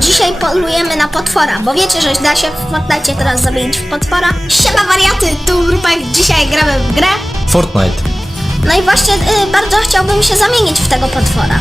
Dzisiaj polujemy na potwora, bo wiecie, że da się w Fortnite teraz zamienić w potwora. Siema wariaty, tu Rupek, dzisiaj gramy w grę. Fortnite. No i właśnie y, bardzo chciałbym się zamienić w tego potwora.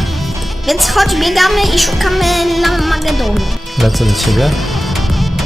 Więc chodź, biegamy i szukamy Lamagedonu. Lecę do ciebie.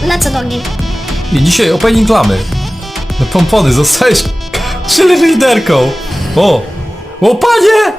Lecę do niej. I dzisiaj opening lamy. No pompony, zostałeś cheerleaderką. O! O panie!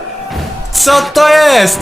Co to jest?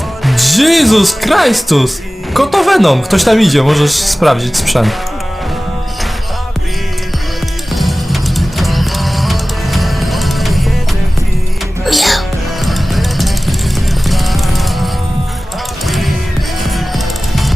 Jezus Chrystus! Koto Venom, ktoś tam idzie, możesz sprawdzić sprzęt.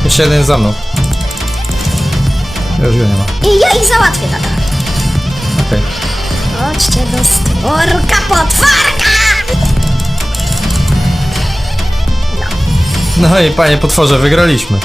Jeszcze jeden za mną. Już go nie ma. I ja ich załatwię tata. Okej. Chodźcie do stworka potworka! No i panie potworze, wygraliśmy.